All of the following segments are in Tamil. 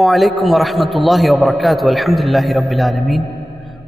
وعليكم ورحمة الله وبركاته والحمد لله رب العالمين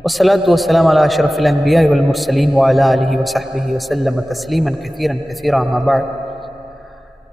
والصلاة والسلام على أشرف الأنبياء والمرسلين وعلى آله وصحبه وسلم تسليما كثيرا كثيرا أما بعد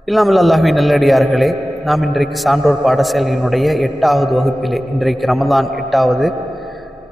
இல்லாமல் அல்லாஹ்வின் நல்லடியார்களே நாம் இன்றைக்கு சான்றோர் பாடசாலையினுடைய எட்டாவது வகுப்பிலே இன்றைக்கு ரமலான் எட்டாவது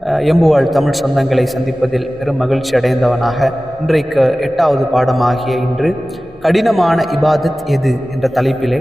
அஹ், எம்புவாழ் தமிழ் சொந்தங்களை சந்திப்பதில் பெரும் மகிழ்ச்சி அடைந்தவனாக இன்றைக்கு எட்டாவது பாடமாகிய இன்று கடினமான இபாதத் எது என்ற தலைப்பிலே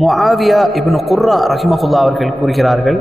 முஆவியா இப்னு குர்ரா ரஹிமஹுல்லா அவர்கள் கூறுகிறார்கள்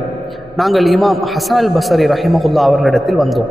நாங்கள் இமாம் ஹசன் அல் பசரி ரஹிமஹுல்லா அவர்களிடத்தில் வந்தோம்.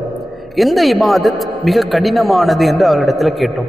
எந்த இபாதத் மிக கடினமானது என்று அவர்களிடத்தில் கேட்டோம்.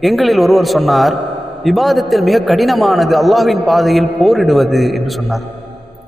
எங்களில் ஒருவர் சொன்னார் விவாதத்தில் மிக கடினமானது அல்லாஹ்வின் பாதையில் போரிடுவது என்று சொன்னார்.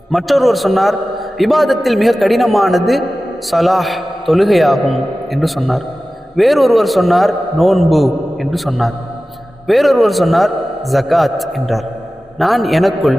மற்றொருவர் சொன்னார் விவாதத்தில் மிக கடினமானது சலாஹ் தொழுகையாகும் என்று சொன்னார். வேறொருவர் சொன்னார் நோன்பு என்று சொன்னார். வேறொருவர் சொன்னார் ஜகாத் என்றார். நான் எனக்குள்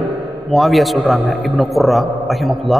முவாவியா சொல்கிறாங்க இப்னு குர்ரா ரஹிமகுல்லா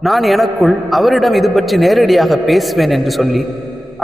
நான் எனக்குள் அவரிடம் இது பற்றி நேரடியாக பேசுவேன் என்று சொல்லி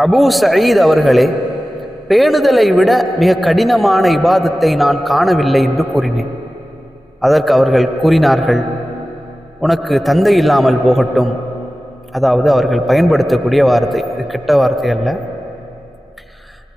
அபூ சயீத் அவர்களே பேணுதலை விட மிக கடினமான இபாதத்தை நான் காணவில்லை என்று கூறினேன். அதற்கு அவர்கள் கூறினார்கள் உனக்கு தந்தை இல்லாமல் போகட்டும். அதாவது அவர்கள் பயன்படுத்தக்கூடிய வார்த்தை இது கெட்ட வார்த்தை அல்ல.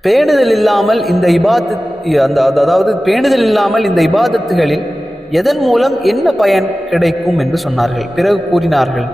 பேணுதல் இல்லாமல் இந்த இபாத்து அந்த அதாவது பேணுதல் இல்லாமல் இந்த இபாதத்துகளில் எதன் மூலம் என்ன பயன் கிடைக்கும் என்று சொன்னார்கள். பிறகு கூறினார்கள்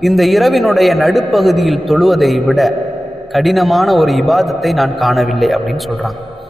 இந்த இரவினுடைய நடுப்பகுதியில் தொழுவதை விட கடினமான ஒரு இபாதத்தை நான் காணவில்லை அப்படின்னு சொல்றாங்க.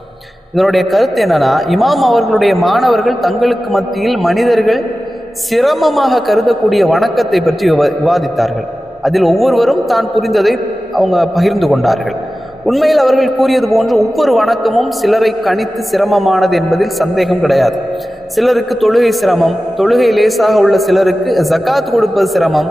இதனுடைய கருத்து என்னன்னா இமாம் அவர்களுடைய மாணவர்கள் தங்களுக்கு மத்தியில் மனிதர்கள் சிரமமாக கருதக்கூடிய வணக்கத்தை பற்றி விவா- விவாதித்தார்கள். அதில் ஒவ்வொருவரும் தான் புரிந்ததை அவங்க பகிர்ந்து கொண்டார்கள். உண்மையில் அவர்கள் கூறியது போன்று ஒவ்வொரு வணக்கமும் சிலரை கணித்து சிரமமானது என்பதில் சந்தேகம் கிடையாது. சிலருக்கு தொழுகை சிரமம் தொழுகை லேசாக உள்ள சிலருக்கு ஜக்காத் கொடுப்பது சிரமம்.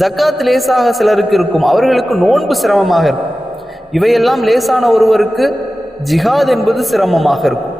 ஜக்காத் லேசாக சிலருக்கு இருக்கும் அவர்களுக்கு நோன்பு சிரமமாக இருக்கும். இவையெல்லாம் லேசான ஒருவருக்கு ஜிஹாத் என்பது சிரமமாக இருக்கும்.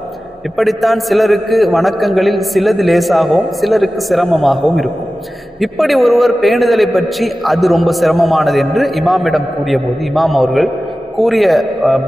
இப்படித்தான் சிலருக்கு வணக்கங்களில் சிலது லேசாகவும் சிலருக்கு சிரமமாகவும் இருக்கும். இப்படி ஒருவர் பேணுதலை பற்றி அது ரொம்ப சிரமமானது என்று இமாமிடம் கூறிய போது இமாம் அவர்கள் கூறிய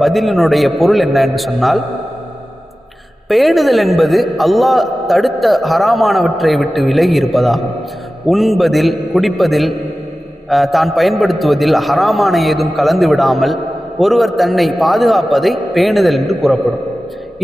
பதிலினுடைய பொருள் என்ன என்று சொன்னால் பேணுதல் என்பது அல்லாஹ் தடுத்த ஹராமானவற்றை விட்டு விலகி இருப்பதாகும். உண்பதில் குடிப்பதில் தான் பயன்படுத்துவதில் ஹராமான ஏதும் கலந்து விடாமல் ஒருவர் தன்னை பாதுகாப்பதை பேணுதல் என்று கூறப்படும்.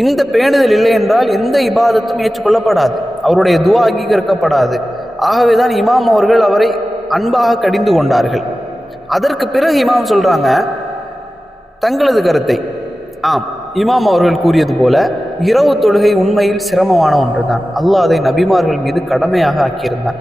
இந்த பேணுதல் இல்லை என்றால் எந்த இபாதத்தும் ஏற்றுக்கொள்ளப்படாது. அவருடைய துவா அங்கீகரிக்கப்படாது. ஆகவேதான் இமாம் அவர்கள் அவரை அன்பாக கடிந்து கொண்டார்கள். அதற்கு பிறகு இமாம் சொல்றாங்க தங்களது கருத்தை. ஆம் இமாம் அவர்கள் கூறியது போல இரவு தொழுகை உண்மையில் சிரமமான ஒன்றுதான். அல்லாஹ் அதை நபிமார்கள் மீது கடமையாக ஆக்கியிருந்தான்.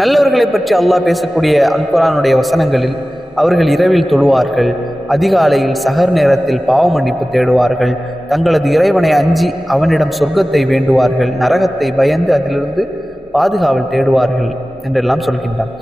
நல்லவர்களை பற்றி அல்லாஹ் பேசக்கூடிய அல்குரானுடைய வசனங்களில் அவர்கள் இரவில் தொழுவார்கள் அதிகாலையில் சகர் நேரத்தில் பாவ மன்னிப்பு தேடுவார்கள் தங்களது இறைவனை அஞ்சி அவனிடம் சொர்க்கத்தை வேண்டுவார்கள் நரகத்தை பயந்து அதிலிருந்து பாதுகாவல் தேடுவார்கள் என்றெல்லாம் சொல்கின்றான்.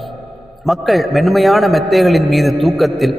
மக்கள் மென்மையான மெத்தைகளின் மீது தூக்கத்தில்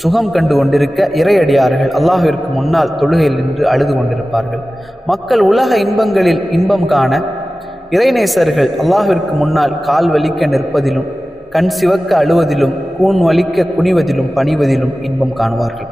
சுகம் கண்டு கொண்டிருக்க இறையடியார்கள் அல்லாஹிற்கு முன்னால் தொழுகையில் நின்று அழுது கொண்டிருப்பார்கள். மக்கள் உலக இன்பங்களில் இன்பம் காண இறைநேசர்கள் அல்லாஹிற்கு முன்னால் கால் வலிக்க நிற்பதிலும் கண் சிவக்க அழுவதிலும் கூன் வலிக்க குனிவதிலும் பணிவதிலும் இன்பம் காணுவார்கள்.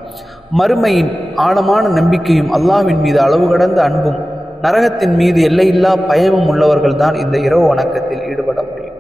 மறுமையின் ஆழமான நம்பிக்கையும் அல்லாஹ்வின் மீது அளவு கடந்த அன்பும் நரகத்தின் மீது எல்லையில்லா பயமும் உள்ளவர்கள்தான் இந்த இரவு வணக்கத்தில் ஈடுபட முடியும்.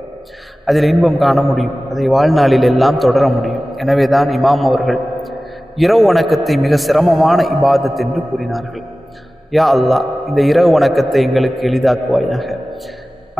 அதில் இன்பம் காண முடியும். அதை வாழ்நாளில் எல்லாம் தொடர முடியும். எனவே தான் இமாம் அவர்கள் இரவு வணக்கத்தை மிக சிரமமான இபாதத் என்று கூறினார்கள். யா அல்லாஹ் இந்த இரவு வணக்கத்தை எங்களுக்கு எளிதாக்குவாயாக.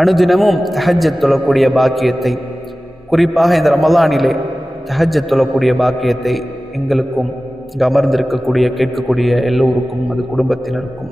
அனுதினமும் தஹஜத் தொழக்கூடிய பாக்கியத்தை குறிப்பாக இந்த ரமலானிலே தஹஜத் தொழக்கூடிய பாக்கியத்தை எங்களுக்கும் இங்கு அமர்ந்திருக்கக்கூடிய கேட்கக்கூடிய எல்லோருக்கும் அது குடும்பத்தினருக்கும்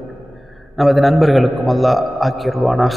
நமது நண்பர்களுக்கும் அல்லாஹ் ஆக்கியருள்வானாக.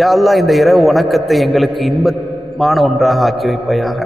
யா அல்லாஹ் இந்த இரவு வணக்கத்தை எங்களுக்கு இன்பமான ஒன்றாக ஆக்கி வைப்பாயாக.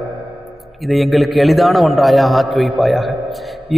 இதை எங்களுக்கு எளிதான ஒன்றாயாக ஆக்கி வைப்பாயாக.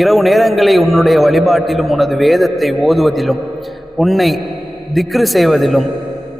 இரவு நேரங்களை உன்னுடைய வழிபாட்டிலும் உனது வேதத்தை ஓதுவதிலும் உன்னை திக்ரு செய்வதிலும்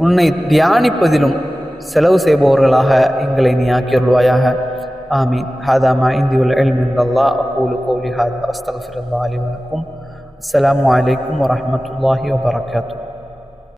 உன்னை தியானிப்பதிலும் செலவு செய்பவர்களாக எங்களை நீ ஆக்கியருள்வாயாக ஆமீன். ஹாதாமா மா இந்தி உல் இல்ம் அல்லாஹ் அகூலு கௌலி ஹாதா. அஸ்தக்ஃபிருல்லாஹ் லி வலக்கும். அஸ்ஸலாமு அலைக்கும் வரஹ்மத்துல்லாஹி